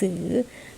สือ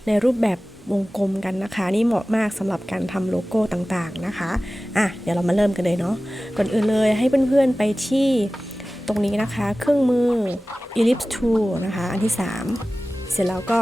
ในรูปแบบวงกลมกันนะคะ นี่เหมาะมากสำหรับการทำโลโก้ต่างๆนะคะอะเดี๋ยวเรามาเริ่มกันเลยเนาะก่อนอื่นเลยให้เพื่อนๆไปที่ตรงนี้นะคะ เครื่องมือ ellipse tool นะคะ อันที่ 3 เสร็จแล้วก็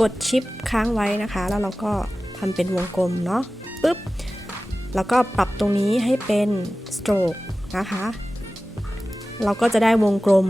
กดชิปค้างไว้นะคะ แล้วเราก็ทำเป็นวงกลมเนาะปึ๊บแล้วก็ปรับตรงนี้ให้เป็น stroke นะคะ เราก็จะได้วงกลม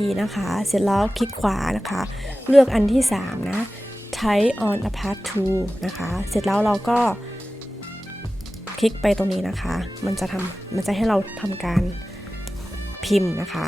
นี่นะคะ เสร็จแล้วคลิกขวานะคะ เลือกอันที่ 3 นะ type on a path to นะคะ เสร็จแล้วเราก็ คลิกไปตรงนี้นะคะ มันจะทำมันจะให้เราทำการพิมพ์นะคะ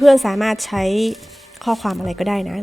เพื่อนๆสามารถใช้ข้อความอะไรก็ได้นะ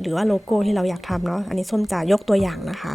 หรือว่าโลโก้ที่เราอยากทำเนาะ อันนี้ส้มจะยกตัวอย่างนะคะ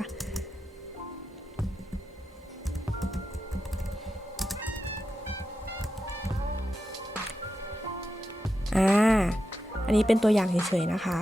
นนี้เป็นตัวอย่างเฉยๆนะคะ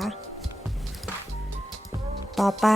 ต่อไป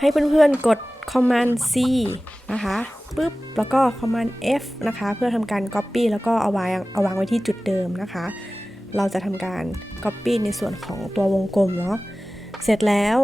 ให้เพื่อนๆกด Command C นะคะปุ๊บแล้วก็ Command F นะคะ เพื่อทำการ Copy แล้วก็เอาวางเอาวางไว้ที่จุดเดิมนะคะ เราจะทำการ Copy ในส่วนของตัววงกลมเนาะเสร็จแล้ว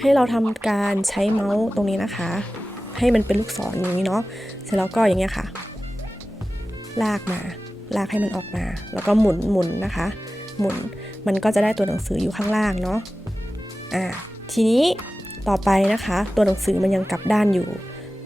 ให้เราทำการใช้เมาส์ตรงนี้นะคะ ให้มันเป็นลูกศรอย่างนี้เนาะเสร็จแล้วก็อย่างเงี้ยค่ะ ลากมา ลากให้มันออกมา แล้วก็หมุนหมุนนะคะ หมุนมันก็จะได้ตัวหนังสืออยู่ข้างล่างเนาะอ่าทีนี้ต่อไปนะคะ ตัวหนังสือมันยังกลับด้านอยู่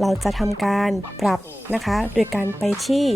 เราจะทำการปรับนะคะ โดยการไปที่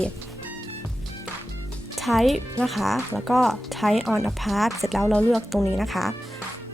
type นะคะ แล้วก็ type on a path เสร็จแล้วเราเลือกตรงนี้นะคะ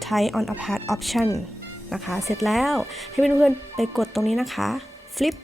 type on a path option นะคะ เสร็จแล้วให้เพื่อนๆไปกดตรงนี้นะคะ flip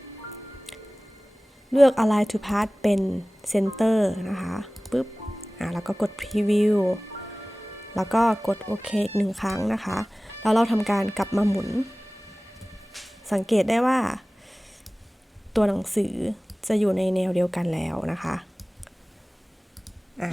เลือก align to path เป็น center นะคะปุ๊บอ่าแล้วก็กด preview แล้วก็กดโอเคอีกหนึ่งครั้งนะคะ แล้วเราทำการกลับมาหมุน สังเกตได้ว่า ตัวหนังสือจะอยู่ในแนวเดียวกันแล้วนะคะะ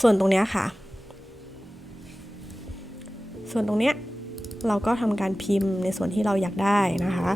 ส่วนตรงนี้ค่ะ ส่วนตรงนี้เราก็ทำการพิมพ์ในส่วนที่เราอยากได้นะคะ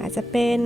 อาจจะเป็น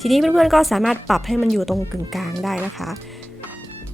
ทีนี้เพื่อนๆก็สามารถปรับให้มันอยู่ตรงกึ่งกลางได้นะคะ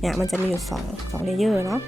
เนี่ยมันจะมีอยู่2 2เลเยอร์เนาะ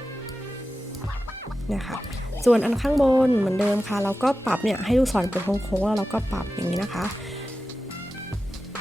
เนี่ยค่ะส่วนอันข้างบนเหมือนเดิมค่ะ เราก็ปรับเนี่ยให้ลูกศรเป็นโค้งๆแล้วเราก็ปรับอย่างนี้นะคะ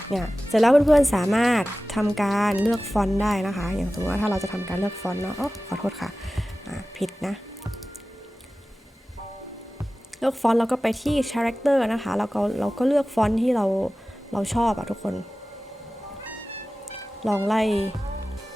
เนี่ยเสร็จแล้วเพื่อนๆสามารถทำการเลือกฟอนต์ได้นะคะ อย่างสมมติว่าถ้าเราจะทำการเลือกฟอนต์เนาะอ๋อขอโทษค่ะผิดนะ เลือกฟอนต์เราก็ไปที่ character นะคะแล้วก็เราก็เลือกฟอนต์ที่เรา เราชอบอะทุกคน ลองไล่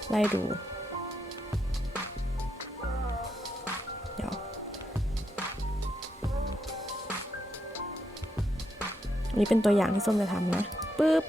ไล่ดู เดี๋ยวนนี้เป็นตัวอย่างที่ส้มจะทำนะปึ๊บ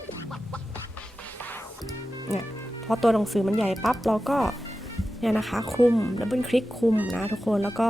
เนี่ยพอตัวหนังสือมันใหญ่ปั๊บเราก็เนี่ยนะคะคุมดับเบิลคลิกคุมนะทุกคนแล้วก็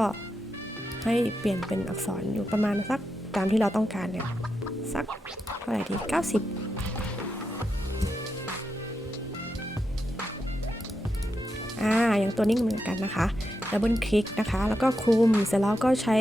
ให้เปลี่ยนเป็นอักษรอยู่ประมาณสักตามที่เราต้องการเนี่ยสัก เท่าไหร่ดี90อ่าอย่างตัวนี้เหมือนกันนะคะดับเบิลคลิกนะคะ แล้วก็คลุมเสร็จแล้วก็ใช้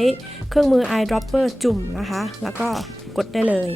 เครื่องมือ eyedropper จุ่มนะคะ แล้วก็กดได้เลย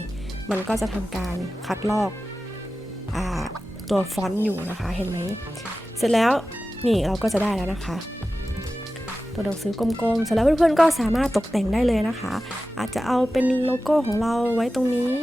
มันก็จะทำการคัดลอกอตัวฟอนต์อยู่นะคะเห็นไหม เสร็จแล้วนี่เราก็จะได้แล้วนะคะ ตัวหนังสือกลมๆ เสร็จแล้วเพื่อนๆก็สามารถตกแต่งได้เลยนะคะ อาจจะเอาเป็นโลโก้ของเราไว้ตรงนี้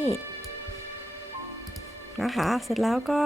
นะคะ เสร็จแล้วก็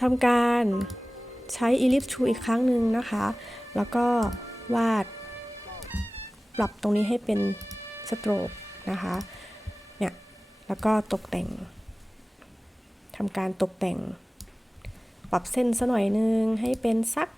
ทำการใช้ ellipse tool อีกครั้งหนึ่งนะคะ แล้วก็วาด ปรับตรงนี้ให้เป็นสโตรกนะคะ เนี่ย แล้วก็ตกแต่งทำการตกแต่ง ปรับเส้นสักหน่อยนึงให้เป็นสัก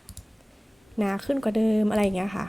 หนาขึ้นกว่าเดิมอะไรอย่างเงี้ยค่ะ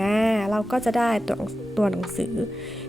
นะ เราก็จะได้ตัวตัวหนังสือ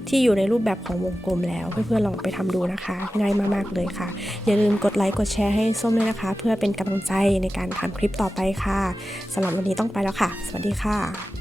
ที่อยู่ในรูปแบบของวงกลมแล้ว เพื่อนๆลองไปทำดูนะคะง่ายมากๆเลยค่ะ อย่าลืมกดไลค์กดแชร์ให้ส้มด้วยนะคะ เพื่อเป็นกำลังใจในการทำคลิปต่อไปค่ะสำหรับวันนี้ต้องไปแล้วค่ะ สวัสดีค่ะ